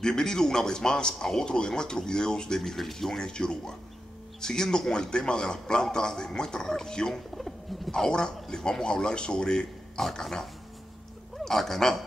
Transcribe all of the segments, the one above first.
Bienvenido una vez más a otro de nuestros videos de Mi Religión es Yoruba. Siguiendo con el tema de las plantas de nuestra religión, ahora les vamos a hablar sobre Akaná. Akaná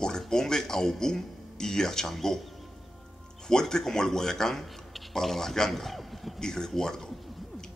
corresponde a Ogún y a Changó, fuerte como el Guayacán para las gangas y resguardo.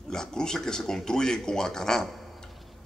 Las cruces que se construyen con Akaná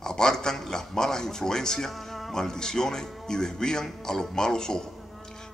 apartan las malas influencias, maldiciones y desvían a los malos ojos.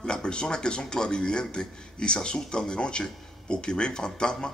Las personas que son clarividentes y se asustan de noche porque ven fantasmas,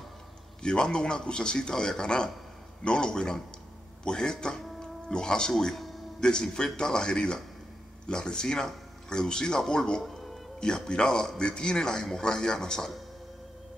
llevando una crucecita de Akaná, no los verán, pues esta los hace huir, desinfecta las heridas. La resina, reducida a polvo y aspirada, detiene la hemorragia nasal.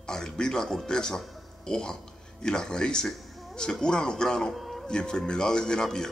Al hervir la corteza, hoja y las raíces, se curan los granos y enfermedades de la piel.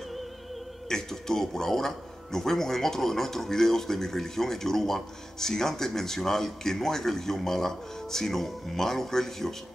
Esto es todo por ahora. Nos vemos en otro de nuestros videos de mi religión es Yoruba, sin antes mencionar que no hay religión mala, sino malos religiosos.